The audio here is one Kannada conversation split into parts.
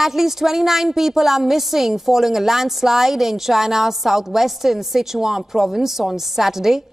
At least 29 people are missing following a landslide in China's southwestern Sichuan province on Saturday.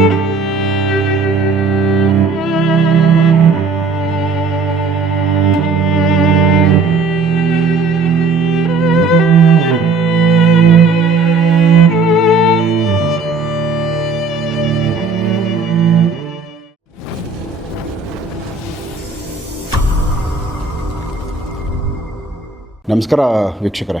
ನಮಸ್ಕಾರ ವೀಕ್ಷಕರೇ.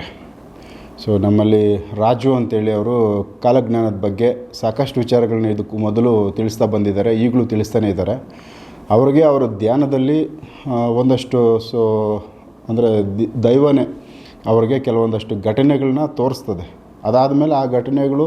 ಸೊ ನಮ್ಮಲ್ಲಿ ರಾಜು ಅಂತೇಳಿ ಅವರು ಕಾಲಜ್ಞಾನದ ಬಗ್ಗೆ ಸಾಕಷ್ಟು ವಿಚಾರಗಳನ್ನ ಇದಕ್ಕೂ ಮೊದಲು ತಿಳಿಸ್ತಾ ಬಂದಿದ್ದಾರೆ, ಈಗಲೂ ತಿಳಿಸ್ತಾನೆ ಇದ್ದಾರೆ. ಅವರಿಗೆ ಅವರ ಧ್ಯಾನದಲ್ಲಿ ಒಂದಷ್ಟು ಸೊ ಅಂದರೆ ದೈವನೇ ಅವರಿಗೆ ಕೆಲವೊಂದಷ್ಟು ಘಟನೆಗಳನ್ನ ತೋರಿಸ್ತದೆ. ಅದಾದಮೇಲೆ ಆ ಘಟನೆಗಳು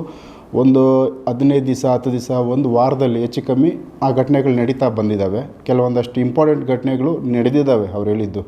ಒಂದು ಹದಿನೈದು ದಿವಸ ಹತ್ತು ದಿವಸ ಒಂದು ವಾರದಲ್ಲಿ ಹೆಚ್ಚು ಕಮ್ಮಿ ಆ ಘಟನೆಗಳು ನಡೀತಾ ಬಂದಿದ್ದಾವೆ. ಕೆಲವೊಂದಷ್ಟು ಇಂಪಾರ್ಟೆಂಟ್ ಘಟನೆಗಳು ನಡೆದಿದ್ದಾವೆ ಅವ್ರು ಹೇಳಿದ್ದು.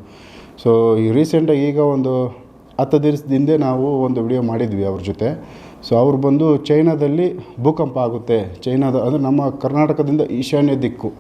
ಸೊ ಈ ರೀಸೆಂಟಾಗಿ ಈಗ ಒಂದು ಹತ್ತು ದಿವಸದ ಹಿಂದೆ ನಾವು ಒಂದು ವಿಡಿಯೋ ಮಾಡಿದ್ವಿ ಅವ್ರ ಜೊತೆ. ಸೊ ಅವ್ರು ಬಂದು ಚೈನಾದಲ್ಲಿ ಭೂಕಂಪ ಆಗುತ್ತೆ. ಚೈನಾದ, ಅಂದರೆ ನಮ್ಮ ಕರ್ನಾಟಕದಿಂದ ಈಶಾನ್ಯ ದಿಕ್ಕು.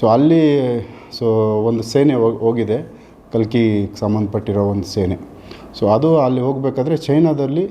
ಸೊ ಅಲ್ಲಿ ಸೊ ಒಂದು ಸೇನೆ ಹೋಗ್- ಹೋಗಿದೆ. ಕಲ್ಕಿ ಸಂಬಂಧಪಟ್ಟಿರೋ ಒಂದು ಸೇನೆ. ಸೊ ಅದು ಅಲ್ಲಿ ಹೋಗಬೇಕಾದ್ರೆ ಚೈನಾದಲ್ಲಿ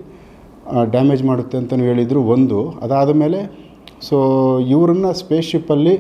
ಡ್ಯಾಮೇಜ್ ಮಾಡುತ್ತೆ ಅಂತಲೂ ಹೇಳಿದರು ಒಂದು. ಅದಾದ ಮೇಲೆ ಸೊ ಇವರನ್ನ ಸ್ಪೇಸ್ ಶಿಪ್ಪಲ್ಲಿ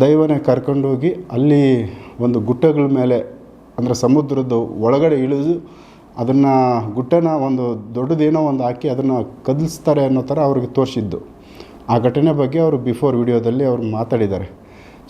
ದೈವನೇ ಕರ್ಕೊಂಡೋಗಿ ಅಲ್ಲಿ ಒಂದು ಗುಟ್ಟಗಳ ಮೇಲೆ ಅಂದರೆ ಸಮುದ್ರದ ಒಳಗಡೆ ಇಳಿದು ಅದನ್ನು ಗುಟ್ಟನ ಒಂದು ದೊಡ್ಡದೇನೋ ಒಂದು ಹಾಕಿ ಅದನ್ನು ಕದಲಿಸ್ತಾರೆ ಅನ್ನೋ ಥರ ಅವ್ರಿಗೆ ತೋರಿಸಿದ್ದು. ಆ ಘಟನೆ ಬಗ್ಗೆ ಅವರು ಬಿಫೋರ್ ವಿಡಿಯೋದಲ್ಲಿ ಅವರು ಮಾತಾಡಿದ್ದಾರೆ.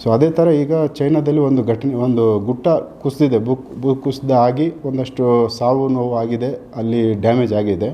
ಸೊ ಅದೇ ಥರ ಈಗ ಚೈನಾದಲ್ಲಿ ಒಂದು ಘಟನೆ, ಒಂದು ಗುಟ್ಟ ಕುಸಿದಿದೆ. ಬುಕ್ ಬುಕ್ ಕುಸಿದ ಆಗಿ ಒಂದಷ್ಟು ಸಾವು ನೋವು ಆಗಿದೆ. ಅಲ್ಲಿ ಡ್ಯಾಮೇಜ್ ಆಗಿದೆ.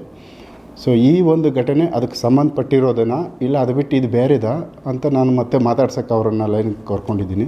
ಸೊ ಈ ಒಂದು ಘಟನೆ ಅದಕ್ಕೆ ಸಂಬಂಧಪಟ್ಟಿರೋದನ್ನು ಇಲ್ಲ ಅದು ಬಿಟ್ಟು ಇದು ಬೇರೆದ? ಅಂತ ನಾನು ಮತ್ತೆ ಮಾತಾಡ್ಸೋಕ್ಕೆ ಅವರನ್ನ ಲೈನ್ ಕರ್ಕೊಂಡಿದ್ದೀನಿ.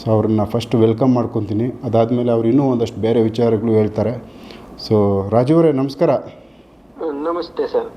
ಸೊ ಅವ್ರನ್ನ ಫಸ್ಟ್ ವೆಲ್ಕಮ್ ಮಾಡ್ಕೊತೀನಿ. ಅದಾದಮೇಲೆ ಅವ್ರು ಇನ್ನೂ ಒಂದಷ್ಟು ಬೇರೆ ವಿಚಾರಗಳು ಹೇಳ್ತಾರೆ. ಸೊ ರಾಜು ಅವರೇ ನಮಸ್ಕಾರ. ನಮಸ್ತೆ ಸರ್.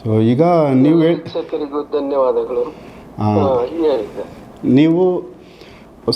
ಸೊ ಈಗ ನೀವು ಹೇಳಿ ವೀಕ್ಷಕರಿಗೂ ಧನ್ಯವಾದಗಳು. ನೀವು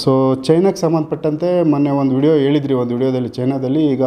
ಸೊ ಚೈನಾಕ್ಕೆ ಸಂಬಂಧಪಟ್ಟಂತೆ ಮೊನ್ನೆ ಒಂದು ವಿಡಿಯೋ ಹೇಳಿದ್ರಿ ಒಂದು ವಿಡಿಯೋದಲ್ಲಿ ಚೈನಾದಲ್ಲಿ ಈಗ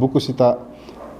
ಭೂಕುಸಿತ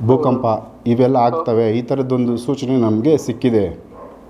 ಭೂಕಂಪ ಇವೆಲ್ಲ ಆಗ್ತವೆ. ಈ ಥರದ್ದೊಂದು ಸೂಚನೆ ನಮಗೆ ಸಿಕ್ಕಿದೆ.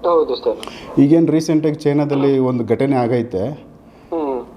ಹೌದು ಸರ್. ಈಗೇನು ರೀಸೆಂಟಾಗಿ ಚೈನಾದಲ್ಲಿ ಒಂದು ಘಟನೆ ಆಗೈತೆ.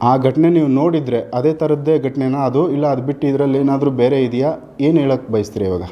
ಆ ಘಟನೆ ನೀವು ನೋಡಿದರೆ ಅದೇ ಥರದ್ದೇ ಘಟನೆನಾ ಅದು? ಇಲ್ಲ ಅದು ಬಿಟ್ಟು ಇದರಲ್ಲಿ ಏನಾದರೂ ಬೇರೆ ಇದೆಯಾ? ಏನು ಹೇಳಕ್ಕೆ ಬಯಸ್ತೀರಿ ಇವಾಗ?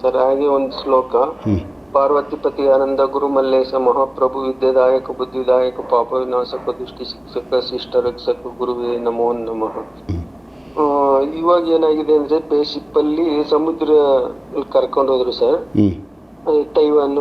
ಸರ್ ಹಾಗೆ ಒಂದು ಶ್ಲೋಕ. ಪಾರ್ವತಿ ಪಾರ್ವತಿಪತಿ ಆನಂದ ಗುರು ಮಲ್ಲೇಶ ಮಹಾಪ್ರಭು ವಿದ್ಯಾದಾಯಕ ಬುದ್ಧಿದಾಯಕ ಪಾಪ ವಿನಾಶಕ ದೃಷ್ಟಿ ಶಿಕ್ಷಕ ಶಿಷ್ಟ ರಕ್ಷಕ ಗುರುವೇ ನಮೋ ನಮಃ. ಇವಾಗ ಏನಾಗಿದೆ ಅಂದ್ರೆ ಬೇಸಿಪ್ ಅಲ್ಲಿ ಸಮುದ್ರ ಕರ್ಕೊಂಡು ಹೋದ್ರು ಸರ್. ತೈವಾನ್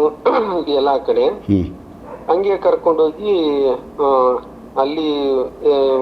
ಎಲ್ಲ ಕಡೆ. ಹಂಗೆ ಕರ್ಕೊಂಡೋಗಿ ಅಲ್ಲಿ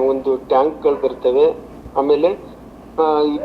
ಒಂದು ಒಂದು ಟ್ಯಾಂಕ್ಗಳು ಬರ್ತವೆ. ಆಮೇಲೆ ಆ, ಈ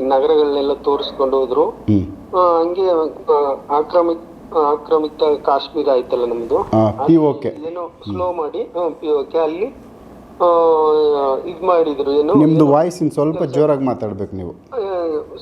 ನಗರಗಳನ್ನೆಲ್ಲ ತೋರಿಸ್ಕೊಂಡು ಹೋದ್ರು. ಆ, ಹಂಗೆ ಆ, ಆಕ್ರಮಿತ ಆಕ್ರಮಿತ ಕಾಶ್ಮೀರ ಆಯ್ತಲ್ಲ ನಮ್ದು. ಏನೋ ಸ್ಲೋ ಮಾಡಿ ಪಿ ಓಕೆ ಅಲ್ಲಿ ಇದ್ ಮಾಡಿದ್ರು ಏನು? ನಿಮ್ದು ವಾಯ್ಸ್ ಇನ್ ಸ್ವಲ್ಪ ಜೋರಾಗಿ ಮಾತಾಡ್ಬೇಕು ನೀವು. ಆ,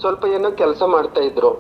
ಸ್ವಲ್ಪ ಏನೋ ಕೆಲಸ ಮಾಡ್ತಾ ಇದ್ರು.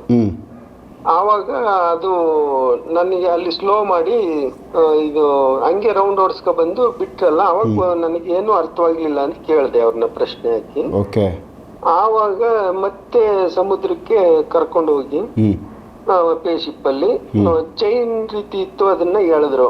ಆವಾಗ ಅದು ನನಗೆ ಅಲ್ಲಿ ಸ್ಲೋ ಮಾಡಿ ಆ, ಇದು ಹಂಗೆ ರೌಂಡ್ ಓಡಿಸ್ಕೊ ಬಂದು ಬಿಟ್ರಲ್ಲ ಅವಾಗ ನನಗೆ ಏನು ಅರ್ಥವಾಗ್ಲಿಲ್ಲ ಅಂತ ಕೇಳಿದೆ ಅವ್ರನ್ನ ಪ್ರಶ್ನೆ ಹಾಕಿ. ಓಕೆ. ಆವಾಗ ಮತ್ತೆ ಸಮುದ್ರಕ್ಕೆ ಕರ್ಕೊಂಡು ಹೋಗಿ ಪೇ ಪೇಶಿಪ್ ಅಲ್ಲಿ ಚೈನ್ ರೀತಿ ಇತ್ತು ಅದನ್ನ ಹೇಳಿದ್ರು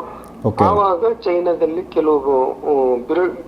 ಆವಾಗ ಚೈನಾದಲ್ಲಿ ಕೆಲವು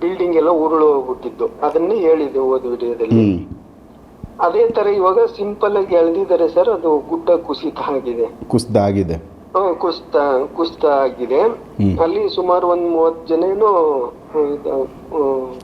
ಬಿಲ್ಡಿಂಗ್ ಎಲ್ಲ ಉರುಳು ಹೋಗ್ಬಿಟ್ಟಿದ್ದು ಅದನ್ನೇ ಹೇಳಿದೆ ಓದ್ ವಿಡಿಯೋದಲ್ಲಿ. ಅದೇ ತರ ಇವಾಗ ಸಿಂಪಲ್ ಆಗಿ ಎಳ್ದಿದ್ದಾರೆ ಸರ್ ಅದು ಗುಡ್ಡ ಕುಸಿತ ಆಗಿದೆ ಕುಸಿತ ಆಗಿದೆ ಕುಸ್ತ ಕುಸಿತ ಆಗಿದೆ ಅಲ್ಲಿ ಸುಮಾರು ಒಂದ್ ಮೂವತ್ ಜನ ಏನೋ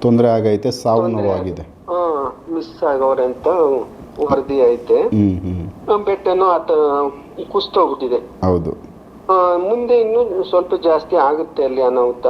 ತೊಂದರೆ ಆಗೈತೆ ಸಾವು ಆಗಿದೆ ಮಿಸ್ ಆಗವ್ರೆ ಅಂತ ವರದಿ ಐತೆ. ಬೆಟ್ಟನು ಆತ ಕುಸ್ತೋಗ್ಬಿಟ್ಟಿದೆ ಹೌದು. ಮುಂದೆ ಇನ್ನು ಸ್ವಲ್ಪ ಜಾಸ್ತಿ ಆಗುತ್ತೆ ಅಲ್ಲಿ ಅನಾಹುತ.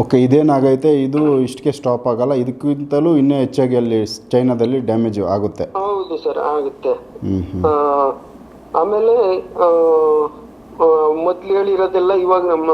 ಓಕೆ ಇದೇನಾಗೈತೆ? ಇದು ಇಷ್ಟಕ್ಕೆ ಸ್ಟಾಪ್ ಆಗಲ್ಲ. ಇದಕ್ಕಿಂತಲೂ ಇನ್ನೂ ಹೆಚ್ಚಾಗಿ ಅಲ್ಲಿ ಚೈನಾದಲ್ಲಿ ಡ್ಯಾಮೇಜ್ ಆಗುತ್ತೆ. ಹೌದು ಸರ್ ಆಗುತ್ತೆ. ಆಮೇಲೆ ಮೊದ್ಲು ಹೇಳಿರೋದೆಲ್ಲ ಇವಾಗ ನಮ್ಮ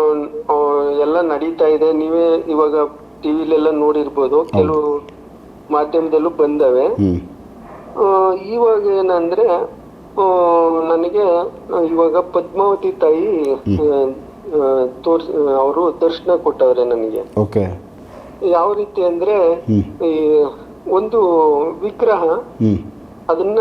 ಎಲ್ಲ ನಡೀತಾ ಇದೆ. ನೀವೇ ಇವಾಗ ಟಿವಿಲೆಲ್ಲ ನೋಡಿರ್ಬೋದು. ಕೆಲವು ಮಾಧ್ಯಮದಲ್ಲೂ ಬಂದವೆ. ಇವಾಗ ಏನಂದ್ರೆ ನನಗೆ ಇವಾಗ ಪದ್ಮಾವತಿ ತಾಯಿ ತೋರ್ಸ್ ಅವರು ದರ್ಶನ ಕೊಟ್ಟವ್ರೆ ನನಗೆ. ಓಕೆ. ಯಾವ ರೀತಿ ಅಂದ್ರೆ ಈ ಒಂದು ವಿಗ್ರಹ ಅದನ್ನ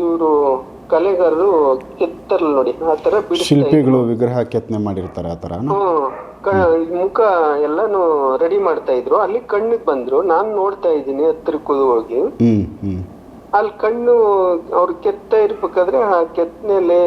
ಇವರು ಕಲೆಗಾರರು ಕೆತ್ತರ್ಲ್ ನೋಡಿ ಆ ತರ ಶಿಲ್ಪಿಗಳು ವಿಗ್ರಹ ಕೆತ್ತನೆ ಮಾಡಿರ್ತಾರೆ ಆ ಮುಖ ಎಲ್ಲಾನು ರೆಡಿ ಮಾಡ್ತಾ ಇದ್ರು. ಅಲ್ಲಿ ಕಣ್ಣಿಗೆ ಬಂದ್ರು. ನಾನ್ ನೋಡ್ತಾ ಇದ್ದೀನಿ ಹತ್ರಕ್ಕೂ ಹೋಗಿ ಅಲ್ಲಿ ಕಣ್ಣು ಅವ್ರು ಕೆತ್ತ ಇರ್ಬೇಕಾದ್ರೆ ಆ ಕೆತ್ತನೆಲೆ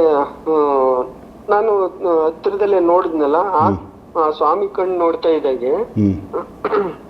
ನಾನು ಹತ್ತಿರದಲ್ಲೇ ಹತ್ರದಲ್ಲೇ ನೋಡಿದ್ನಲ್ಲ ಆ ಸ್ವಾಮಿ ಕಣ್ಣು ನೋಡ್ತಾ ಇದ್ದಾಗೆ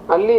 ಅಲ್ಲಿ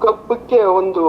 ಕಪ್ಪಕ್ಕೆ ಒಂದು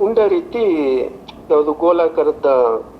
ಉಂಡ ರೀತಿ ಯಾವುದು ಗೋಲಾಕಾರದ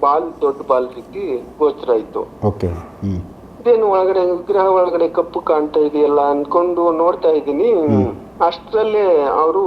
ಬಾಲ್ ದೊಡ್ಡ ಬಾಲ್ ರೀತಿ ಗೋಚರ ಆಯ್ತು ಇದೇನು ಒಳಗಡೆ ವಿಗ್ರಹ ಒಳಗಡೆ ಕಪ್ಪು ಕಾಣ್ತಾ ಇದೆಯಲ್ಲ ಅನ್ಕೊಂಡು ನೋಡ್ತಾ ಇದ್ದೀನಿ. ಅಷ್ಟರಲ್ಲೇ ಅವರು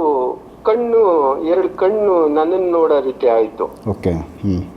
ಕಣ್ಣು ಎರಡು ಕಣ್ಣು ನನ್ನನ್ನು ನೋಡೋ ರೀತಿ ಆಯ್ತು. ಓಕೆ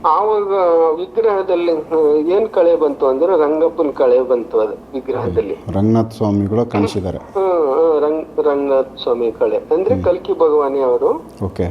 ಆವಾಗ ವಿಗ್ರಹದಲ್ಲಿ ಏನ್ ಕಳೆ ಬಂತು ಅಂದ್ರೆ ರಂಗಪ್ಪನ ಕಳೆ ಬಂತು ಅದು ವಿಗ್ರಹದಲ್ಲಿ. ರಂಗನಾಥ ಸ್ವಾಮಿಗಳು ಕಾಣಿಸಿದ್ದಾರೆ. ಹ್ಮ್ ಹ್ಮ್, ರಂಗ್ ರಂಗನಾಥ ಸ್ವಾಮಿ ಕಳೆ. ಅಂದ್ರೆ ಕಲ್ಕಿ ಭಗವಾನಿ ಅವರು. ಓಕೆ.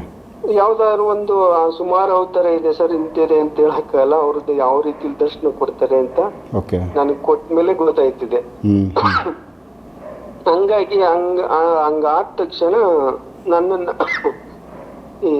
ಯಾವ್ದಾದ್ರು ಒಂದು ಆ, ಸುಮಾರು ಅವತಾರ ಇದೆ ಸರ್ ಇಂತಿದೆ ಅಂತ ಹೇಳಕ್ಕಲ್ಲ ಅವ್ರದ್ದು ಯಾವ ರೀತಿ ದರ್ಶನ ಕೊಡ್ತಾರೆ ಅಂತ ಓಕೆ. ನನಗೆ ಕೊಟ್ಟ ಮೇಲೆ ಗೊತ್ತಾಯ್ತಿದೆ. ಹಂಗಾಗಿ ಹಂಗ ಆ- ಹಂಗ ಆದ ತಕ್ಷಣ ನನ್ನನ್ನ ಈ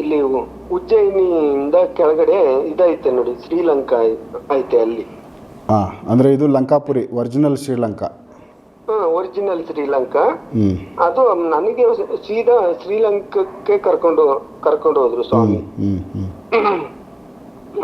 ಇಲ್ಲಿ ಉಜ್ಜಯಿನಿಯಿಂದ ಕೆಳಗಡೆ ಇದೈತೆ ನೋಡಿ ಶ್ರೀಲಂಕಾ ಐತೆ ಅಲ್ಲಿ. ಹಾಂ ಅಂದರೆ ಇದು ಲಂಕಾಪುರಿ ಒರಿಜಿನಲ್ ಶ್ರೀಲಂಕಾ. ಒರಿಜಿನಲ್ ಶ್ರೀಲಂಕಾ. ಅದು ನನಗೆ ಸೀದಾ ಶ್ರೀಲಂಕಕ್ಕೆ ಕರ್ಕೊಂಡು ಕರ್ಕೊಂಡು ಹೋದ್ರು ಸ್ವಾಮಿ.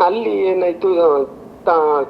ಅಲ್ಲಿ ಏನಾಯ್ತು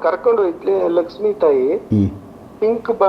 ಕರ್ಕೊಂಡು ಹೋಯ್ತು ಲಕ್ಷ್ಮೀ ತಾಯಿ. ಪಿಂಕ್ ಬ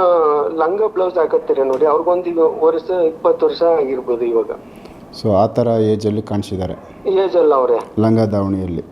ಲಂಗ ಬ್ಲೌಸ್ ಹಾಕತ್ತೀರ ನೋಡಿ ಅವ್ರಿಗೊಂದು ಈಗ ವರ್ಷ ಇಪ್ಪತ್ತು ವರ್ಷ ಆಗಿರ್ಬೋದು ಇವಾಗ. ಸೊ ಆ ಥರ ಏಜಲ್ಲಿ ಕಾಣಿಸಿದ್ದಾರೆ ಏಜ್ ಅಲ್ಲ ಅವರೇ. ಲಂಗ ದಾವಣಿಯಲ್ಲಿ.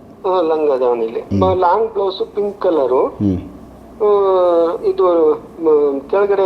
ಲಂಗ ದಾವಣಿಲಿ. ಲಾಂಗ್ ಬ್ಲೌಸ್ ಪಿಂಕ್ ಕಲರು ಇದು ಮ್, ಕೆಳಗಡೆ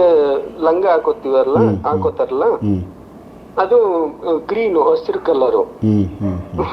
ಲಂಗ ಹಾಕೋತೀವಲ್ಲ ಹಾಕೋತಾರಲ್ಲ? ಅದು ಗ್ರೀನ್ ಹಸಿರು ಕಲರು ಅದರಲ್ಲಿ ಹ್ಞೂ ಹ್ಞೂ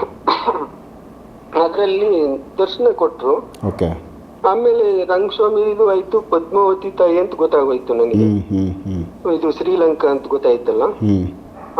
ಅದ್ರಲ್ಲಿ ದರ್ಶನ ಕೊಟ್ಟರು ಓಕೆ ಆಮೇಲೆ ರಂಗಸ್ವಾಮಿ ಇದು ಆಯ್ತು ಪದ್ಮಾವತಿ ತಾಯಿ ಅಂತ ಗೊತ್ತಾಗೋಯ್ತು ನನಗೆ. ಇದು ಶ್ರೀಲಂಕಾ ಅಂತ ಗೊತ್ತಾಯ್ತಲ್ಲ?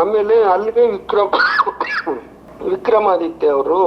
ಆಮೇಲೆ ಅಲ್ಲಿಗೆ ವಿಕ್ರಮ್ ವಿಕ್ರಮಾದಿತ್ಯ ಅವರು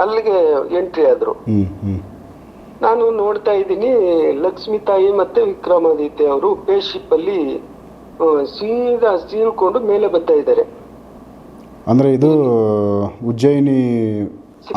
ಅಲ್ಲಿಗೆ ಎಂಟ್ರಿ ಆದ್ರು. ನಾನು ನೋಡ್ತಾ ಇದ್ದೀನಿ ಲಕ್ಷ್ಮಿ ತಾಯಿ ಮತ್ತೆ ವಿಕ್ರಮಾದಿತ್ಯ ಅವರು ಪೇಶಿಪ್ ಅಲ್ಲಿ ಸೀದಾ ಸೀಳ್ಕೊಂಡು ಮೇಲೆ ಬರ್ತಾ ಇದ್ದಾರೆ. ಅಂದ್ರೆ ಇದು ಉಜ್ಜಯಿನಿ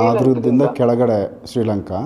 ಆದ್ರದಿಂದ ಕೆಳಗಡೆ ಶ್ರೀಲಂಕಾ.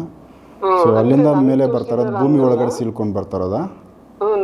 ಸೊ ಅಲ್ಲಿಂದ ಮೇಲೆ ಬರ್ತಾರೋದು ಭೂಮಿ ಒಳಗಡೆ ಸೀಳ್ಕೊಂಡು ಬರ್ತಾರದ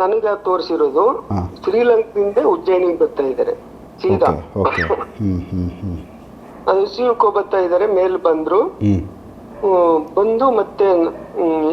ನನಗೆ ತೋರಿಸಿರೋದು ಶ್ರೀಲಂಕದಿಂದ ಉಜ್ಜಯಿನಿಗೆ ಬರ್ತಾ ಇದ್ದಾರೆ. ಸೀದಾ. ಅದು ಸೀಳ್ಕೊ ಬರ್ತಾ ಇದ್ದಾರೆ ಮೇಲೆ ಬಂದ್ರು. ಬಂದು ಮತ್ತೆ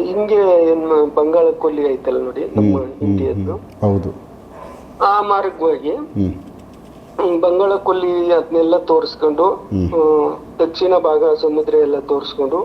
ಹಿಂಗೆ ಏನ್ ಬಂಗಾಳ ಕೊಲ್ಲಿ ಐತಲ್ಲ ನೋಡಿ ನಮ್ಮ ಇಂಡಿಯದ್ದು. ಹೌದು. ಆ ಮಾರ್ಗವಾಗಿ ಬಂಗಾಳ ಕೊಲ್ಲಿ ಅದನ್ನೆಲ್ಲ ತೋರಿಸ್ಕೊಂಡು ದಕ್ಷಿಣ ಭಾಗ ಸಮುದ್ರ ಎಲ್ಲ ತೋರಿಸ್ಕೊಂಡು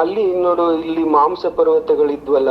ಅಲ್ಲಿ ನೋಡು ಇಲ್ಲಿ ಮಾಂಸ ಪರ್ವತಗಳಿದ್ವಲ್ಲ?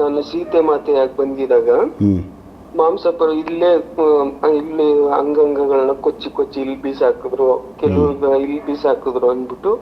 ನಾನು ಸೀತೆ ಮಾತೆಯಾಗಿ ಬಂದಿದಾಗ? ಮಾಂಸ ಪರ್ವ ಇಲ್ಲೇ ಇಲ್ಲಿ ಅಂಗಾಂಗಗಳನ್ನ ಕೊಚ್ಚಿ ಕೊಚ್ಚಿ ಇಲ್ಲಿ ಬೀಸಾಕಿದ್ರು. ಕೆಲವು ಇಲ್ಲಿ ಬೀಸಾಕಿದ್ರು ಅಂದ್ಬಿಟ್ಟು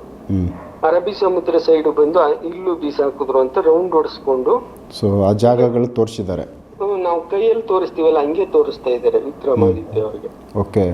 ಅರಬ್ಬಿ ಸಮುದ್ರ ಸೈಡ್ ಬಂದು ಇಲ್ಲೂ ಬೀಸಾಕಿದ್ರು ಅಂತ ರೌಂಡ್ ಹೊಡಿಸ್ಕೊಂಡು ಸೊ ಆ ಜಾಗಗಳು ತೋರಿಸಿದ್ದಾರೆ. ನಾವು ಕೈಯಲ್ಲಿ ತೋರಿಸ್ತೀವಲ್ಲ ಹಂಗೆ ತೋರಿಸ್ತಾ ಇದ್ದಾರೆ ವಿಕ್ರಮಾದಿತ್ಯ ಅವರಿಗೆ. ಓಕೆ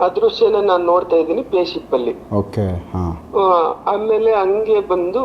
ಆ ದೃಶ್ಯನ ನಾನು ನೋಡ್ತಾ ಇದ್ದೀನಿ ಪೇಶಿಪ್ ಅಲ್ಲಿ. ಓಕೆ ಹಾಂ. ಆ, ಆಮೇಲೆ ಹಂಗೆ ಬಂದು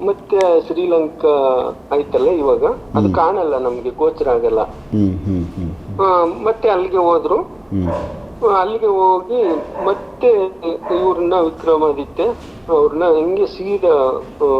ಮತ್ತೆ ಶ್ರೀಲಂಕಾ ಆಯ್ತಲ್ಲ ಇವಾಗ? ಅದು ಕಾಣಲ್ಲ ನಮ್ಗೆ ಗೋಚರ ಆಗಲ್ಲ. ಆ, ಮತ್ತೆ ಅಲ್ಲಿಗೆ ಹೋದ್ರು. ಆ, ಅಲ್ಲಿಗೆ ಹೋಗಿ ಮತ್ತೆ ಇವ್ರನ್ನ ವಿಕ್ರಮಾದಿತ್ಯ ಅವ್ರನ್ನ ಹಂಗೆ ಸೀದಾ ಆ,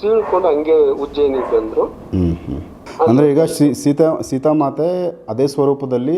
ಸೀಳ್ಕೊಂಡು ಹಂಗೆ ಉಜ್ಜಯಿನಿಗೆ ಬಂದ್ರು. ಅಂದ್ರೆ ಹ್ಞೂ ಅಂದರೆ ಈಗ ಸೀತಾ ಸೀತಾ ಸೀತಾಮಾತೆ ಅದೇ ಸ್ವರೂಪದಲ್ಲಿ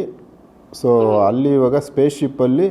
ಸೊ ಅಲ್ಲಿ ಇವಾಗ ಸ್ಪೇಸ್ ಶಿಪ್ಪಲ್ಲಿ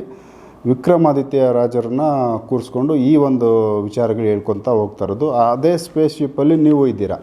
ವಿಕ್ರಮಾದಿತ್ಯ ರಾಜರನ್ನ ಕೂರಿಸ್ಕೊಂಡು ಈ ಒಂದು ವಿಚಾರಗಳು ಹೇಳ್ಕೊತಾ ಹೋಗ್ತಾ ಇರೋದು. ಅದೇ ಸ್ಪೇಸ್ ಶಿಪ್ಪಲ್ಲಿ ನೀವು ಇದ್ದೀರಾ?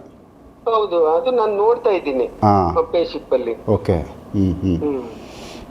ಹೌದು ಅದು ನಾನು ನೋಡ್ತಾ ಇದ್ದೀನಿ. ಹಾಂ. ಸ್ಪೇಸ್ ಅಲ್ಲಿ. ಓಕೆ ಹ್ಞೂ ಹ್ಞೂ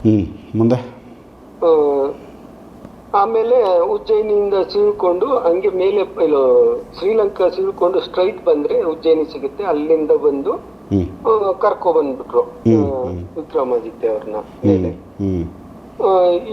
ಹ್ಞೂ ಮುಂದೆ? ಆಮೇಲೆ ಉಜ್ಜಯಿನಿಯಿಂದ ಸಿಳ್ಕೊಂಡು ಹಂಗೆ ಮೇಲೆ ಶ್ರೀಲಂಕಾ ಸಿಳ್ಕೊಂಡು ಸ್ಟ್ರೈಟ್ ಬಂದ್ರೆ ಉಜ್ಜಯಿನಿ ಸಿಗುತ್ತೆ. ಅಲ್ಲಿಂದ ಬಂದು ಕರ್ಕೊ ಬಂದ್ಬಿಟ್ರು. ವಿಕ್ರಮಾದಿತ್ಯ ಅವ್ರನ್ನ ಮೇಲೆ.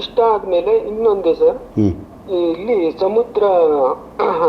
ಇಷ್ಟ ಆದ್ಮೇಲೆ ಇನ್ನೊಂದು ಸರ್ ಇಲ್ಲಿ ಸಮುದ್ರ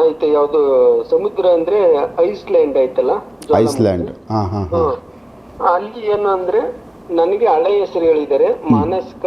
ಐತೆ ಯಾವ್ದು ಸಮುದ್ರ ಅಂದ್ರೆ ಐಸ್ಲ್ಯಾಂಡ್ ಐತಲ್ಲ ಐಸ್ಲ್ಯಾಂಡ್. ಅಲ್ಲಿ ಏನು ಅಂದ್ರೆ ನನಗೆ ಹಳೆ ಹೆಸರು ಹೇಳಿದ್ದಾರೆ ಮಾನಸ್ಕ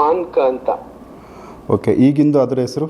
ಮಾನ್ಕ ಅಂತ. ಓಕೆ ಈಗಿಂದು ಅದರ ಹೆಸರು?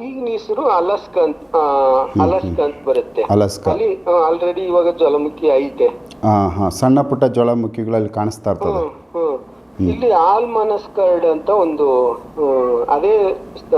ಈಗಿನ ಹೆಸರು ಅಲಸ್ಕ ಅಂತ ಆ, ಅಲಸ್ಕ ಅಂತ ಬರುತ್ತೆ. ಅಲಸ್ಕಾ. ಅಲ್ಲಿ ಆಲ್ರೆಡಿ ಇವಾಗ ಜ್ವಾಲಾಮುಖಿ ಐತೆ. ಹಾಂ ಹಾಂ ಸಣ್ಣ ಪುಟ್ಟ ಜ್ವಾಲಾಮುಖಿಗಳಲ್ಲಿ ಕಾಣಿಸ್ತಾ ಇರ್ತದೆ. ಇಲ್ಲಿ ಆಲ್ ಮನಸ್ಕರ್ಡ್ ಅಂತ ಒಂದು ಅದೇ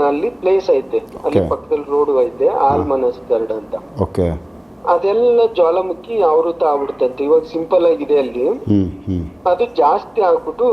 ಅಲ್ಲಿ ಪ್ಲೇಸ್ ಐತೆ. ಅಲ್ಲಿ ಪಕ್ಕದಲ್ಲಿ ರೋಡ್ ಐತೆ ಆಲ್ಮನಸ್ಕರ್ಡ್ ಅಂತ. ಓಕೆ ಅದೆಲ್ಲ ಜ್ವಾಲಾಮುಖಿ ಆವೃತ ಆಗ್ಬಿಡ್ತಂತೆ. ಇವಾಗ ಸಿಂಪಲ್ ಆಗಿದೆ ಅಲ್ಲಿ. ಅದು ಜಾಸ್ತಿ ಆಗ್ಬಿಟ್ಟು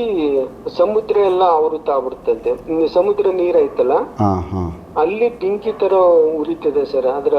ಉಕ್ಕಿ ಸಮುದ್ರ ಎಲ್ಲ ಆವೃತ ಆಗ್ಬಿಡ್ತಂತೆ. ಸಮುದ್ರ ನೀರ್ ಐತಲ್ಲ? ಹಾಂ ಹಾಂ. ಅಲ್ಲಿ ಬೆಂಕಿ ತರ ಉರಿತದೆ ಸರ್ ಅದ್ರ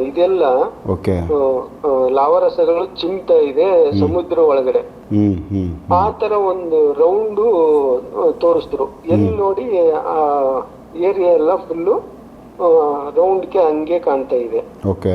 ಇದೆಲ್ಲ ಓಕೆ. ಆ, ಲಾವರಸಗಳು ಚಿಮ್ತಾ ಇದೆ ಸಮುದ್ರ ಒಳಗಡೆ. ಆ ತರ ಒಂದು ರೌಂಡ್ ತೋರಿಸಿದ್ರು. ಎಲ್ಲಿ ನೋಡಿ ಆ ಏರಿಯಾ ಎಲ್ಲ ಫುಲ್ಲು ರೌಂಡ್ಗೆ ಹಂಗೆ ಕಾಣ್ತಾ ಇದೆ. ಓಕೆ.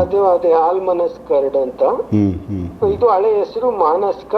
ಅದು ಅದೇ ಆಲ್ಮನಸ್ ಕರ್ಡ್ ಅಂತ ಇದು ಹಳೆ ಹೆಸರು ಮಾನಸ್ಕ.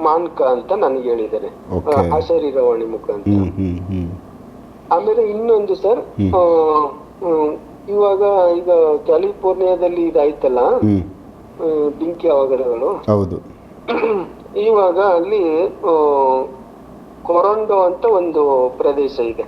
ಮಾನ್ಕ ಅಂತ ನನಗೆ ಹೇಳಿದ್ದಾರೆ Okay. ಅಶರೀರವಾಣಿ ಮುಖಾಂತರ. ಆಮೇಲೆ ಇನ್ನೊಂದು ಸರ್. ಇವಾಗ ಈಗ ಕ್ಯಾಲಿಫೋರ್ನಿಯಾದಲ್ಲಿ ಇದಾಯ್ತಲ್ಲ? ಬೆಂಕಿ ಅವಘಡಗಳು. ಹೌದು. ಇವಾಗ ಅಲ್ಲಿ ಕೊರೊಂಡೋ ಅಂತ ಒಂದು ಪ್ರದೇಶ ಇದೆ.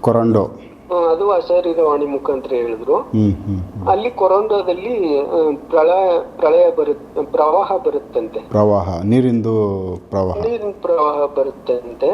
ಕೊರಂಡೋ. ಅದು ಅಶರೀರವಾಣಿ ಮುಖಾಂತರ ಹೇಳಿದ್ರು. ಅಲ್ಲಿ ಕೊರೋನಾದಲ್ಲಿ ಪ್ರಳಯ ಪ್ರಳಯ ಬರುತ್ತ ಪ್ರವಾಹ ಬರುತ್ತಂತೆ. ಪ್ರವಾಹ ನೀರಿಂದು ಪ್ರವಾಹ. ನೀರಿನ ಪ್ರವಾಹ ಬರುತ್ತಂತೆ.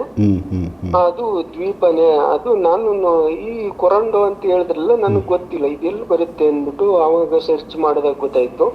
ಅದು ದ್ವೀಪನೇ ಅದು ನಾನು ಈ ಕೊರಂಡೋ ಅಂತ ಹೇಳಿದ್ರಲ್ಲ ನನಗೆ ಗೊತ್ತಿಲ್ಲ. ಇದೆಲ್ಲಿ ಬರುತ್ತೆ ಅಂದ್ಬಿಟ್ಟು ಅವಾಗ ಸರ್ಚ್ ಮಾಡಿದಾಗ ಗೊತ್ತಾಯ್ತು.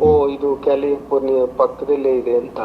ಓ ಇದು ಕ್ಯಾಲಿಫೋರ್ನಿಯಾ ಪಕ್ಕದಲ್ಲೇ ಇದೆ ಅಂತ.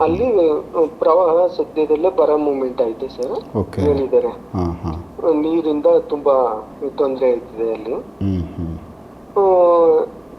ಅಲ್ಲಿ ಪ್ರವಾಹ ಸದ್ಯದಲ್ಲೇ ಬರ ಮೂಮೆಂಟ್ ಆಯ್ತು ಸರ್. ಹೇಳಿದ್ದಾರೆ ನೀರಿಂದ ತುಂಬಾ ತೊಂದರೆ ಆಯ್ತಿದೆ ಅಲ್ಲಿ.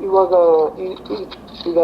ಇವಾಗ ಈಗ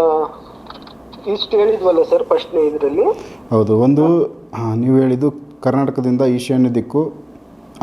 ಇಷ್ಟು ಹೇಳಿದ್ವಲ್ಲ ಸರ್ ಫಸ್ಟ್ನೇ ಇದರಲ್ಲಿ? ಹೌದು ಒಂದು ನೀವು ಹೇಳಿದ್ದು ಕರ್ನಾಟಕದಿಂದ ಈಶಾನ್ಯ ದಿಕ್ಕು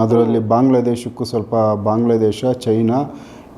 ಅದರಲ್ಲಿ ಬಾಂಗ್ಲಾದೇಶಕ್ಕೂ ಸ್ವಲ್ಪ ಬಾಂಗ್ಲಾದೇಶ ಚೈನಾ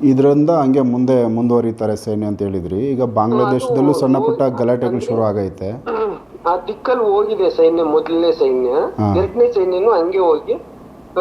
ಇದರಿಂದ ಹಂಗೆ ಮುಂದೆ ಮುಂದುವರಿತಾರೆ ಸೈನ್ಯ ಅಂತ ಹೇಳಿದ್ರಿ. ಈಗ ಬಾಂಗ್ಲಾದೇಶದಲ್ಲೂ ಸಣ್ಣ ಪುಟ್ಟ ಗಲಾಟೆಗಳು ಶುರು ಆಗೈತೆ. ಆ ದಿಕ್ಕಲ್ಲಿ ಹೋಗಿದೆ ಸೈನ್ಯ ಮೊದಲನೇ ಸೈನ್ಯ. ಎರಡನೇ ಸೈನ್ಯನು ಹಂಗೆ ಹೋಗಿ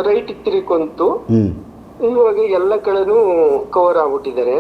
ರೈಟ್ ತಿರುಕೊಂತು. ಇವಾಗ ಎಲ್ಲ ಕಡೆನೂ ಕವರ್ ಆಗ್ಬಿಟ್ಟಿದ್ದಾರೆ.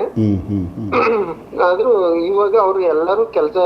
ಆದ್ರೂ ಇವಾಗ ಅವ್ರು ಎಲ್ಲರೂ ಕೆಲಸ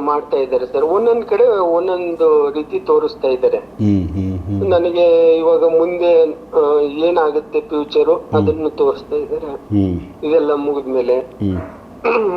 ಮಾಡ್ತಾ ಇದ್ದಾರೆ ಸರ್. ಒಂದೊಂದ್ ಕಡೆ ಒಂದೊಂದು ರೀತಿ ತೋರಿಸ್ತಾ ಇದ್ದಾರೆ. ನನಗೆ ಇವಾಗ ಮುಂದೆ ಏನಾಗುತ್ತೆ ಫ್ಯೂಚರು ಅದನ್ನು ತೋರಿಸ್ತಾ ಇದ್ದಾರೆ. ಇದೆಲ್ಲ ಮುಗಿದ್ಮೇಲೆ.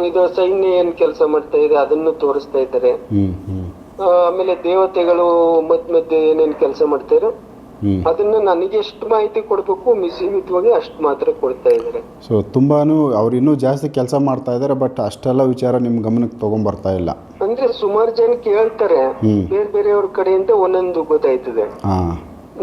ಇದು ಸೈನ್ಯ ಏನ್ ಕೆಲಸ ಮಾಡ್ತಾ ಇದೆ ಅದನ್ನು ತೋರಿಸ್ತಾ ಇದ್ದಾರೆ. ಆಮೇಲೆ ದೇವತೆಗಳು ಮಧ್ಯ ಮಧ್ಯೆ ಏನೇನ್ ಕೆಲಸ ಮಾಡ್ತಾರೆ? ಅದನ್ನ ನನಗೆ ಎಷ್ಟು ಮಾಹಿತಿ ಕೊಡ್ಬೇಕು ಮಿಸೀಮಿತವಾಗಿ ಅಷ್ಟು ಮಾತ್ರ ಕೊಡ್ತಾ ಇದ್ದಾರೆ. ಸೊ ತುಂಬಾನು ಅವ್ರು ಇನ್ನೂ ಜಾಸ್ತಿ ಕೆಲಸ ಮಾಡ್ತಾ ಇದ್ದಾರೆ ಬಟ್ ಅಷ್ಟೆಲ್ಲ ವಿಚಾರ ನಿಮ್ ಗಮನಕ್ಕೆ ತೊಗೊಂಬರ್ತಾ ಇಲ್ಲ. ಅಂದ್ರೆ ಸುಮಾರು ಜನ ಕೇಳ್ತಾರೆ. ಬೇರೆ ಬೇರೆಯವ್ರ ಕಡೆಯಿಂದ ಒಂದೊಂದು ಗೊತ್ತಾಯ್ತದೆ.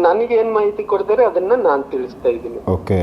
ನನಗೆ ಏನ್ ಮಾಹಿತಿ ಕೊಡ್ತಾರೆ ಅದನ್ನ ನಾನು ತಿಳಿಸ್ತಾ ಇದ್ದೀನಿ. ಓಕೆ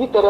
ಈ ತರ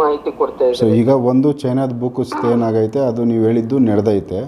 ಮಾಹಿತಿ ಕೊಡ್ತಾ ಸೊ ಇದ್ದಾರೆ ಈಗ ಒಂದು ಚೈನಾದ ಬುಕ್ ಏನಾಗೈತೆ ಅದು ನೀವು ಹೇಳಿದ್ದು ನಡೆದೈತೆ.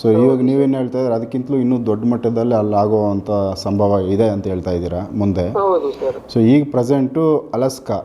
ಸೊ ಇವಾಗ ನೀವೇನು ಹೇಳ್ತಾ ಇದ್ರೆ ಅದಕ್ಕಿಂತಲೂ ಇನ್ನೂ ದೊಡ್ಡ ಮಟ್ಟದಲ್ಲಿ ಅಲ್ಲಿ ಆಗುವಂಥ ಸಂಭವ ಇದೆ ಅಂತ ಹೇಳ್ತಾ ಇದ್ದೀರಾ ಮುಂದೆ? ಹೌದು ಸರ್. ಸೊ ಈಗ ಪ್ರೆಸೆಂಟು ಅಲಸ್ಕಾ.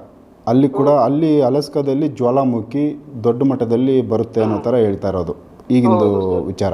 ಅಲ್ಲಿ ಕೂಡ ಅಲ್ಲಿ ಅಲಸ್ಕಾದಲ್ಲಿ ಜ್ವಾಲಾಮುಖಿ ದೊಡ್ಡ ಮಟ್ಟದಲ್ಲಿ ಬರುತ್ತೆ ಅನ್ನೋ ಥರ ಹೇಳ್ತಾ ಇರೋದು ಈಗಿಂದು ವಿಚಾರ.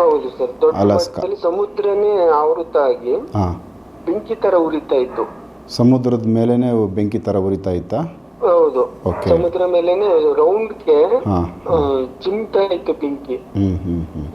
ಹೌದು ಸರ್. ದೊಡ್ಡ ಅಲಾಸ್ಕ. ಮಟ್ಟದಲ್ಲಿ ಸಮುದ್ರನೇ ಆವೃತ ಆಗಿ ಹಾಂ. ಬೆಂಕಿ ತರ ಉರಿತಾ ಇತ್ತು. ಸಮುದ್ರದ ಮೇಲೇ ಬೆಂಕಿ ಥರ ಉರಿತಾ ಇತ್ತಾ? ಹೌದು. Okay. ಸಮುದ್ರ ಮೇಲೆನೆ ರೌಂಡ್ಗೆ ಗೆ ಚಿಮ್ತಾ ಇತ್ತು ಬೆಂಕಿ.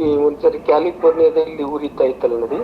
ಈ ಒಂದ್ಸರಿ ಕ್ಯಾಲಿಫೋರ್ನಿಯಾದಲ್ಲಿ ಉರಿತಾ ಇತ್ತಲ್ಲ ನೋಡಿ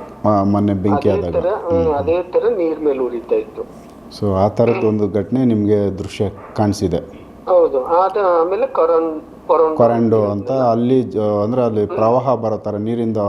ಮೊನ್ನೆ ಬೆಂಕಿ ಅದೇ ಆದಾಗ. ತರ ಹ್ಮ್, ಅದೇ ತರ ನೀರ್ ಮೇಲೆ ಉರಿತಾ ಇತ್ತು. ಸೊ ಆ ತರದ ಒಂದು ಘಟನೆ ನಿಮಗೆ ದೃಶ್ಯ ಕಾಣಿಸಿದೆ. ಹೌದು. ಆದ ಆಮೇಲೆ ಕೊರನ್ ಕೊರಂಡು ಕೊರಂಡೋ ಅಂತ ಅಲ್ಲಿ ಜ- ಅಂದ್ರೆ ಅಲ್ಲಿ ಪ್ರವಾಹ ಬರೋ ಥರ ನೀರಿಂದ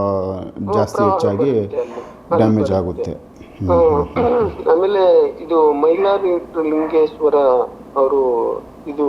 ಜಾಸ್ತಿ ಹೆಚ್ಚಾಗಿ ಡ್ಯಾಮೇಜ್ ಆಗುತ್ತೆ. ಆಮೇಲೆ ಇದು ಮೈಲಾರಿ ಲಿಂಗೇಶ್ವರ ಅವರು ಇದು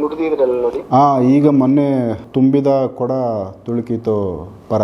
ನುಡಿದಿದ್ರಲ್ಲ ನೋಡಿ. ಆ ಈಗ ಮೊನ್ನೆ ತುಂಬಿದ ಕೊಡ ತುಳುಕಿತು ಪರ.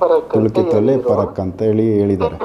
ಪರಕ್ ತುಳುಕಿತಲ್ಲಿ ಪರಕ್ ಅಂತ ಹೇಳಿ ಹೇಳಿದ್ದಾರೆ.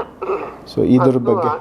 ಸೊ ಇದ್ರ ಬಗ್ಗೆ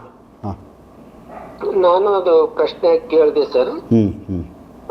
ನಾನು ಅದು ಪ್ರಶ್ನೆ ಕೇಳಿದೆ ಸರ್.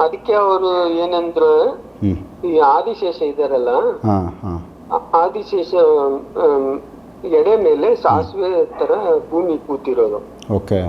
ಅದಕ್ಕೆ ಅವರು ಏನಂದ್ರು ಈ ಆದಿಶೇಷ ಇದಾರಲ್ಲ ಆದಿಶೇಷ ಎಡೆ ಮೇಲೆ ಸಾಸಿವೆ ತರ ಭೂಮಿ ಕೂತಿರೋದು. ಓಕೆ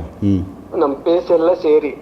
ನಮ್ ಪೇಸ್ ಎಲ್ಲ ಸೇರಿ.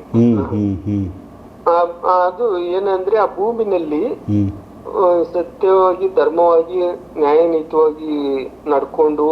ಅದು ಏನಂದ್ರೆ ಆ ಭೂಮಿನಲ್ಲಿ ಸತ್ಯವಾಗಿ ಧರ್ಮವಾಗಿ ನ್ಯಾಯನೀತವಾಗಿ ನಡ್ಕೊಂಡು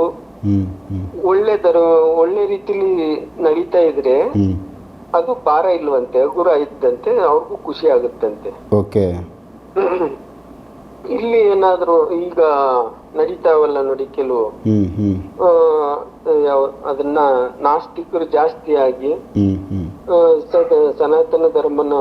ಒಳ್ಳೆ ಧರ್ಮ ಒಳ್ಳೆ ರೀತಿಲಿ ನಡೀತಾ ಇದ್ರೆ ಅದು ಭಾರ ಇಲ್ವಂತೆ ಗುರು ಇದ್ದಂತೆ ಅವ್ರಿಗೂ ಖುಷಿ ಆಗುತ್ತಂತೆ. ಓಕೆ. ಇಲ್ಲಿ ಏನಾದ್ರು ಈಗ ನಡೀತಾವಲ್ಲ ನೋಡಿ ಕೆಲವು. ಯಾವ- ಅದನ್ನ ನಾಸ್ತಿಕರು ಜಾಸ್ತಿ ಆಗಿ ಹ್ಞೂ ಹ್ಞೂ ಆ, ಸದ- ಸನಾತನ ಧರ್ಮನ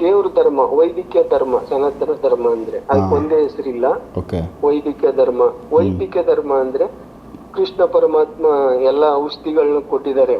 ದೇವ್ರ ಧರ್ಮ ವೈದಿಕ ಧರ್ಮ ಸನಾತನ ಧರ್ಮ ಅಂದ್ರೆ ಅದಕ್ಕೆ ಒಂದೇ ಹೆಸರಿಲ್ಲ. ವೈದಿಕ ಧರ್ಮ ವೈದಿಕ ಧರ್ಮ ಅಂದ್ರೆ ಕೃಷ್ಣ ಪರಮಾತ್ಮ ಎಲ್ಲಾ ಔಷಧಿಗಳನ್ನ ಕೊಟ್ಟಿದ್ದಾರೆ.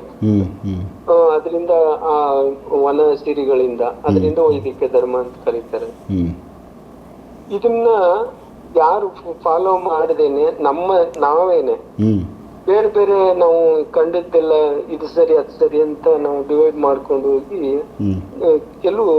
ಅದರಿಂದ ಆ ವನ ಸಿರಿಗಳಿಂದ ಅದರಿಂದ ವೈದಿಕ ಧರ್ಮ ಅಂತ ಕರೀತಾರೆ. ಇದನ್ನ ಯಾರು ಫಾಲೋ ಮಾಡದೇನೆ ನಮ್ಮ ನಾವೇನೆ. ಬೇರೆ ಬೇರೆ ನಾವು ಕಂಡದ್ದೆಲ್ಲ ಇದು ಸರಿ ಅದು ಸರಿ ಅಂತ ನಾವು ಡಿವೈಡ್ ಮಾಡ್ಕೊಂಡು ಹೋಗಿ ಕೆಲವು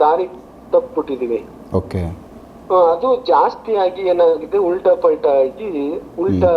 ದಾರಿ ತಪ್ಪಿಬಿಟ್ಟಿದೀವಿ ಅದು ಜಾಸ್ತಿ ಆಗಿ ಏನಾಗಿದೆ ಉಲ್ಟಾ ಪಲ್ಟಾ ಆಗಿ ಉಲ್ಟಾ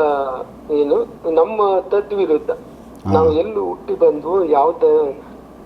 ಏನು ನಮ್ಮ ತದ್ವಿರುದ್ಧ. ನಾವು ಎಲ್ಲೂ ಹುಟ್ಟಿ ಬಂದು ಯಾವ್ದ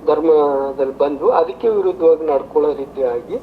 ಧರ್ಮದಲ್ಲಿ ಬಂದು ಅದಕ್ಕೆ ವಿರುದ್ಧವಾಗಿ ನಡ್ಕೊಳ್ಳೋ ರೀತಿಯಾಗಿ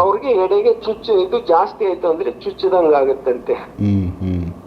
ಅವ್ರಿಗೆ ಎಡೆಗೆ ಚುಚ್ಚು ಇದು ಜಾಸ್ತಿ ಆಯ್ತು ಅಂದ್ರೆ ಚುಚ್ಚದಂಗ ಆಗತ್ತಂತೆ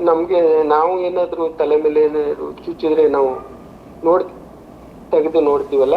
ನಮ್ಗೆ ನಾವು ಏನಾದ್ರು ತಲೆ ಮೇಲೆ ಏನಾದ್ರು ಚುಚ್ಚಿದ್ರೆ ನಾವು ನೋಡ್ ತೆಗೆದು ನೋಡ್ತೀವಲ್ಲ?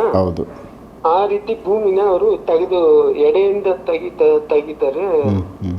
ಆ ರೀತಿ ಭೂಮಿನ ಅವರು ತೆಗೆದು ಎಡೆಯಿಂದ ತೆಗಿತ ತೆಗಿತಾರೆ.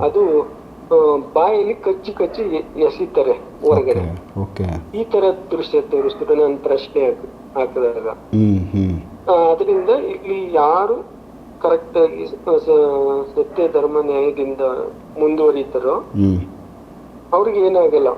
ಅದು ಬಾಯಲ್ಲಿ ಕಚ್ಚಿ ಕಚ್ಚಿ ಎಸಿತಾರೆ ಹೊರಗಡೆ. ಈ ತರ ದೃಶ್ಯ ತೋರಿಸ್ತಾರೆ ನನ್ನ ಪ್ರಶ್ನೆ ಹಾಕ್- ಹಾಕಿದಾಗ. ಅದರಿಂದ ಇಲ್ಲಿ ಯಾರು ಕರೆಕ್ಟ್ ಆಗಿ ಸತ್ಯ ಧರ್ಮ ನ್ಯಾಯದಿಂದ ಮುಂದುವರಿತಾರೋ ಅವ್ರಿಗೆ ಏನಾಗಲ್ಲ.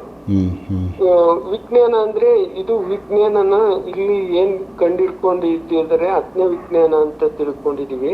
ವಿಜ್ಞಾನ ಅಂದ್ರೆ ಇದು ವಿಜ್ಞಾನನ ಇಲ್ಲಿ ಏನ್ ಕಂಡಿಡ್ಕೊಂಡಿದ್ದಾರೆ ಅಜ್ಞ ವಿಜ್ಞಾನ ಅಂತ ತಿಳ್ಕೊಂಡಿದೀವಿ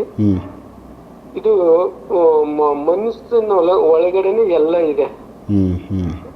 ಇದು ಮನುಷ್ಯನ ಒಳ- ಒಳಗಡೆನೆ ಎಲ್ಲ ಇದೆ.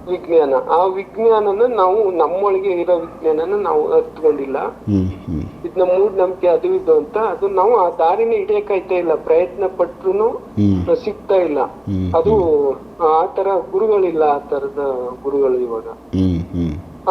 ವಿಜ್ಞಾನ. ಆ ವಿಜ್ಞಾನನ ನಾವು ನಮ್ಮೊಳಗೆ ಇರೋ ವಿಜ್ಞಾನನ ನಾವು ಹ್ಞೂ ಇದನ್ನ ಮೂಢನಂಬಿಕೆ ಅದು ಇದು ಅಂತ. ಅದು ನಾವು ಆ ದಾರಿನ ಹಿಡಿಯಕಾಯ್ತಾ ಇಲ್ಲ. ಪ್ರಯತ್ನ ಪಟ್ರು ಸಿಗ್ತಾ ಇಲ್ಲ. ಅದು ಆ ತರ ಗುರುಗಳಿಲ್ಲ ಆ ತರದ ಗುರುಗಳು ಇವಾಗ.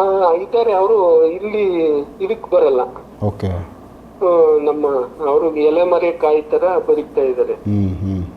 ಇದಾರೆ ಇದ್ದಾರೆ ಅವರು ಇಲ್ಲಿ ಇದಕ್ ಬರಲ್ಲ. ನಮ್ಮ ಅವರು ಎಲೆ ಮರೆ ಕಾಯಿ ತರ ಬದುಕ್ತಾ ಇದ್ದಾರೆ.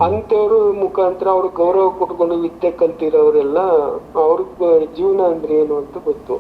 ಅಂತವ್ರು ಮುಖಾಂತರ ಅವ್ರು ಗೌರವ ಕೊಟ್ಕೊಂಡು ವಿದ್ಯೆ ಕಲ್ತಿರೋರೆಲ್ಲ ಅವ್ರ ಜೀವನ ಅಂದ್ರೆ ಏನು ಅಂತ ಗೊತ್ತು.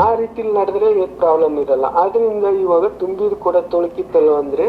ಆ ರೀತಿ ನಡೆದ್ರೆ ಪ್ರಾಬ್ಲಮ್ ಇರಲ್ಲ. ಆದ್ರಿಂದ ಇವಾಗ ತುಂಬಿದ ಕೊಡ ತೊಳಕಿತ್ತಲ್ಲ ಅಂದ್ರೆ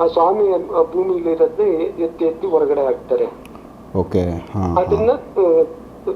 ಆ ಸ್ವಾಮಿ ಆ ಭೂಮಿಲಿರೋದ್ನ ಎತ್ತಿ ಎತ್ತಿ ಹೊರಗಡೆ ಹಾಕ್ತಾರೆ. ಅದನ್ನ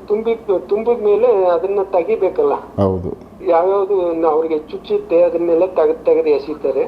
ತುಂಬಿ ತುಂಬಿದ ಮೇಲೆ ಅದನ್ನ ತೆಗಿಬೇಕಲ್ಲ. ಹೌದು. ಯಾವ್ಯಾವ್ದು ಅವ್ರಿಗೆ ಚುಚ್ಚುತ್ತೆ ಅದನ್ನೆಲ್ಲ ತೆಗೆದ್ ತೆಗೆದು ಎಸಿತಾರೆ.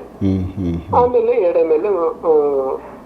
ಆಮೇಲೆ ಎಡೆ ಮೇಲೆ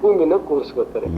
ಭೂಮಿನ ಕೂರಿಸ್ಕೊತಾರೆ.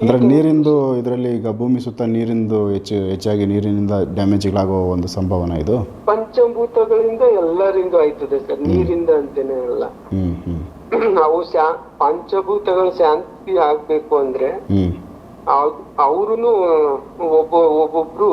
ಅಂದ್ರೆ ನೀರಿಂದು ಇದರಲ್ಲಿ ಈಗ ಭೂಮಿ ಸುತ್ತ ನೀರಿಂದು ಹೆಚ್ಚು ಹೆಚ್ಚಾಗಿ ನೀರಿನಿಂದ ಡ್ಯಾಮೇಜ್ಗಳಾಗೋ ಒಂದು ಸಂಭಾವನೆ ಇದು? ಪಂಚಭೂತಗಳಿಂದ ಎಲ್ಲರಿಂದ ಆಯ್ತದೆ ಸರ್ ನೀರಿಂದ ಅಂತೇನೆ ಅಲ್ಲ. ನಾವು ಶಾ ಪಂಚಭೂತಗಳು ಶಾಂತಿ ಆಗ್ಬೇಕು ಅಂದ್ರೆ ಅವ್ರು ಒಬ್ಬ ಒಬ್ಬೊಬ್ರು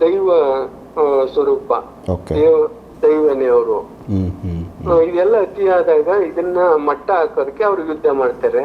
ದೈವ ಸ್ವರೂಪ. ದೈವನೇ ಅವರು. ಇದೆಲ್ಲ ಅತಿಯಾದಾಗ ಇದನ್ನ ಮಟ್ಟ ಹಾಕೋದಕ್ಕೆ ಅವ್ರು ಯುದ್ಧ ಮಾಡ್ತಾರೆ.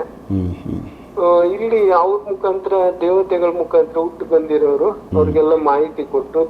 ಇಲ್ಲಿ ಅವ್ರ ಮುಖಾಂತರ ದೇವತೆಗಳ ಮುಖಾಂತರ ಹುಟ್ಟು ಬಂದಿರೋರು ಅವ್ರಿಗೆಲ್ಲ ಮಾಹಿತಿ ಕೊಟ್ಟು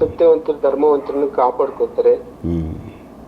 ಸತ್ಯವಂತರು ಧರ್ಮವಂತರನ್ನು ಕಾಪಾಡ್ಕೊತಾರೆ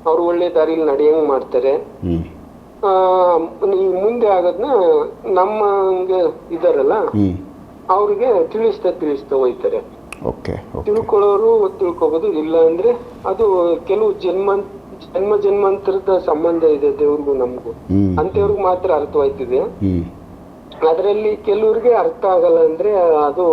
ಅವ್ರು ಒಳ್ಳೆ ದಾರಿಯಲ್ಲಿ ನಡೆಯಂಗ್ ಮಾಡ್ತಾರೆ. ಮುಂದೆ ಆಗೋದ್ನ ನಮ್ಮ ಇದಾರಲ್ಲ ಅವ್ರಿಗೆ ತಿಳಿಸ್ತಾ ತಿಳಿಸ್ತಾ ಹೋಯ್ತಾರೆ. ತಿಳ್ಕೊಳ್ಳೋರು ತಿಳ್ಕೊಬೋದು ಇಲ್ಲ ಅಂದ್ರೆ ಅದು ಕೆಲವು ಜನ್ಮ ಜನ್ಮ ಜನ್ಮಾಂತರದ ಸಂಬಂಧ ಇದೆ ದೇವ್ರಿಗೂ ನಮಗೂ. ಅಂತವ್ರಿಗೆ ಮಾತ್ರ ಅರ್ಥವಾಯ್ತಿದೆ. ಅದರಲ್ಲಿ ಕೆಲವ್ರಿಗೆ ಅರ್ಥ ಆಗಲ್ಲ ಅಂದ್ರೆ ಅದು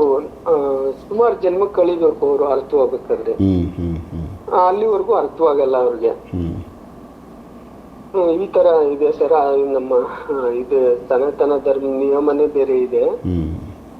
ಸುಮಾರು ಜನ್ಮ ಕಳಿಬೇಕು ಅವರು ಅರ್ಥವಾಗ್ಬೇಕಾದ್ರೆ. ಅಲ್ಲಿವರೆಗೂ ಅರ್ಥವಾಗಲ್ಲ ಅವ್ರಿಗೆ. ಈ ತರ ಇದೆ ಸರ್ ನಮ್ಮ ಇದು ಸನಾತನ ಧರ್ಮ ನಿಯಮನೇ ಬೇರೆ ಇದೆ.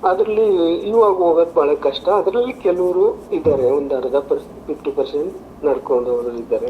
ಅದ್ರಲ್ಲಿ ಇವಾಗ ಹೋಗೋದ್ ಬಹಳ ಕಷ್ಟ. ಅದ್ರಲ್ಲಿ ಕೆಲವರು ಇದ್ದಾರೆ ಒಂದ್ ಅರ್ಧ ಪರ್ಸೆಂಟ್ ಫಿಫ್ಟಿ ಪರ್ಸೆಂಟ್ ನಡ್ಕೊಂಡವರು ಇದ್ದಾರೆ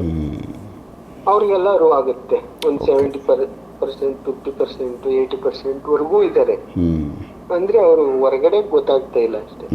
ಹ್ಞೂ ಅವ್ರಿಗೆಲ್ಲರೂ ಆಗುತ್ತೆ. ಒಂದ್ seventy percent fifty percent eighty percent ವರೆಗೂ ಇದ್ದಾರೆ. ಅಂದ್ರೆ ಅವರು ಹೊರಗಡೆ ಗೊತ್ತಾಗ್ತಾ ಇಲ್ಲ ಅಷ್ಟೇ.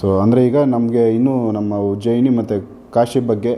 ಸೊ ಅಂದರೆ ಈಗ ನಮಗೆ ಇನ್ನೂ ನಮ್ಮ ಉಜ್ಜಯಿನಿ ಮತ್ತು ಕಾಶಿ ಬಗ್ಗೆ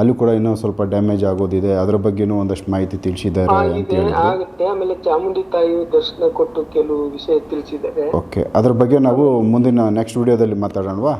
ಅಲ್ಲೂ ಕೂಡ ಇನ್ನೂ ಸ್ವಲ್ಪ ಡ್ಯಾಮೇಜ್ ಆಗೋದಿದೆ. ಅದರ ಬಗ್ಗೆನೂ ಒಂದಷ್ಟು ಮಾಹಿತಿ ತಿಳಿಸಿದ್ದಾರೆ ಅಂತ ಹೇಳಿ ಆಗುತ್ತೆ. ಆಮೇಲೆ ಚಾಮುಂಡಿ ತಾಯಿ ದರ್ಶನ ಕೊಟ್ಟು ಕೆಲವು ವಿಷಯ ತಿಳಿಸಿದ್ದಾರೆ. ಓಕೆ ಅದ್ರ ಬಗ್ಗೆ ನಾವು ಮುಂದಿನ ನೆಕ್ಸ್ಟ್ ವಿಡಿಯೋದಲ್ಲಿ ಮಾತಾಡೋಣವಾ?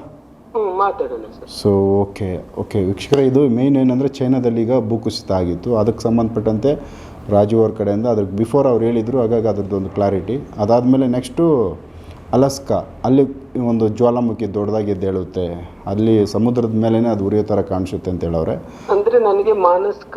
ಮಾತಾಡೋಣ ಸರ್. ಸೊ ಓಕೆ ಓಕೆ ವೀಕ್ಷಕರೇ ಇದು ಮೇನ್ ಏನಂದರೆ ಚೈನಾದಲ್ಲಿ ಈಗ ಭೂಕುಸಿತ ಆಗಿತ್ತು. ಅದಕ್ಕೆ ಸಂಬಂಧಪಟ್ಟಂತೆ ರಾಜು ಅವ್ರ ಕಡೆಯಿಂದ ಅದಕ್ಕೆ ಬಿಫೋರ್ ಅವ್ರು ಹೇಳಿದರು ಹಾಗಾಗಿ ಅದ್ರದ್ದು ಒಂದು ಕ್ಲಾರಿಟಿ ಅದಾದಮೇಲೆ ನೆಕ್ಸ್ಟು ಅಲಸ್ಕಾ ಅಲ್ಲಿ ಒಂದು ಜ್ವಾಲಾಮುಖಿ ದೊಡ್ಡದಾಗಿ ಎದ್ದೇಳುತ್ತೆ ಅಲ್ಲಿ ಸಮುದ್ರದ ಮೇಲೇ ಅದು ಉರಿಯೋ ಥರ ಕಾಣಿಸುತ್ತೆ ಅಂತ ಹೇಳವ್ರೆ. ಅಂದ್ರೆ ನನಗೆ ಮಾನಸ್ಕ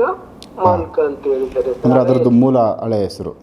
ಮಾನ್ಕ ಅಂತ ಹೇಳಿದ್ದಾರೆ. ಅಂದರೆ ಅದರದ್ದು ಮೂಲ ಹಳೆ ಹೆಸರು.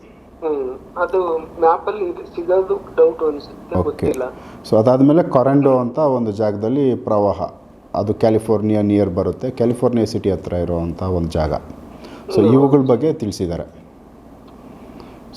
ಹ್ಮ್. ಅದು ಮ್ಯಾಪ್ ಅಲ್ಲಿ ಸಿಗೋದು ಡೌಟ್ ಅನ್ಸುತ್ತೆ ಓಕೆ ಗೊತ್ತಿಲ್ಲ. ಸೊ ಅದಾದಮೇಲೆ ಕೊರೆಂಡೋ ಅಂತ ಒಂದು ಜಾಗದಲ್ಲಿ ಪ್ರವಾಹ. ಅದು ಕ್ಯಾಲಿಫೋರ್ನಿಯಾ ನಿಯರ್ ಬರುತ್ತೆ. ಕ್ಯಾಲಿಫೋರ್ನಿಯಾ ಸಿಟಿ ಹತ್ರ ಇರುವಂತ ಒಂದು ಜಾಗ. ಸೊ ಇವುಗಳ ಬಗ್ಗೆ ತಿಳಿಸಿದ್ದಾರೆ.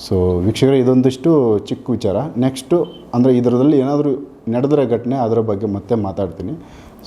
ಸೊ ವೀಕ್ಷಕರೇ ಇದೊಂದಿಷ್ಟು ಚಿಕ್ಕ ವಿಚಾರ. ನೆಕ್ಸ್ಟು ಅಂದರೆ ಇದರಲ್ಲಿ ಏನಾದರೂ ನಡೆದರೆ ಘಟನೆ ಅದರ ಬಗ್ಗೆ ಮತ್ತೆ ಮಾತಾಡ್ತೀನಿ.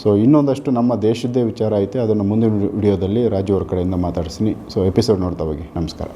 ಸೊ ಇನ್ನೊಂದಷ್ಟು ನಮ್ಮ ದೇಶದ್ದೇ ವಿಚಾರ ಐತೆ. ಅದನ್ನು ಮುಂದಿನ ವಿಡಿಯೋದಲ್ಲಿ ರಾಜು ಅವ್ರ ಕಡೆಯಿಂದ ಮಾತಾಡ್ತೀನಿ ಸೊ ಎಪಿಸೋಡ್ ನೋಡ್ತಾ ಹೋಗಿ. ನಮಸ್ಕಾರ.